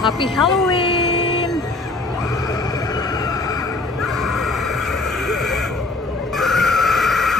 Happy Halloween!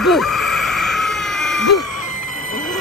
Boo! Boo!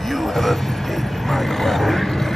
You have escaped my wrath.